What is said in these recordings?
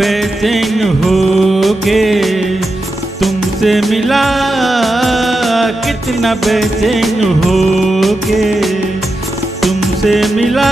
बेचैन हो गे तुमसे मिला कितना बेचैन हो गे तुमसे मिला।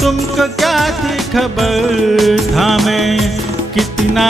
तुमको क्या थी खबर था मैं? कितना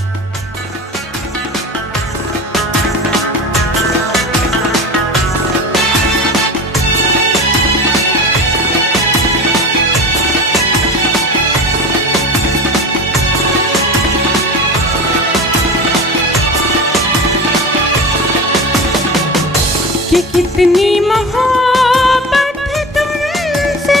कि कितनी मोहब्बत तुमसे।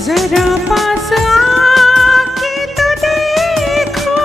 जरा पास आके तो देखो।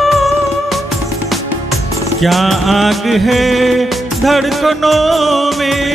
क्या आग है धड़कनों में?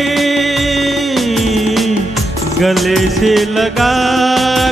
गले से लगा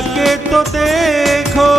के तो देखो।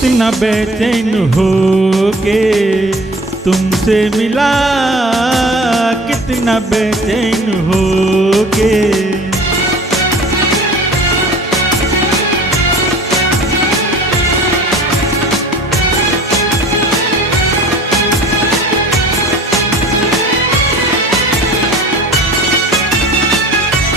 कितना बेचैन हो के तुमसे मिला कितना बेचैन हो के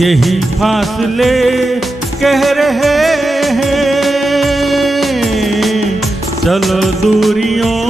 यही फासले कह रहे हैं। चलो दूरियों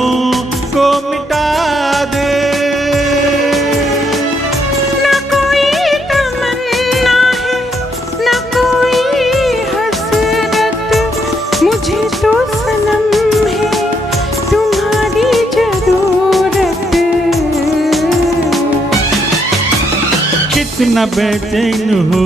कितना बेचैन हो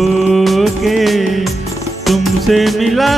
गे तुमसे मिला,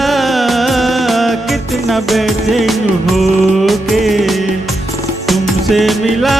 कितना बेचैन हो गे तुमसे मिला।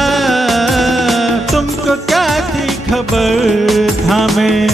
तुमको क्या थी खबर था मैं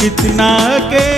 कितना अकेला